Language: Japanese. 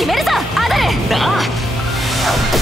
決めるぞアドル！ああ。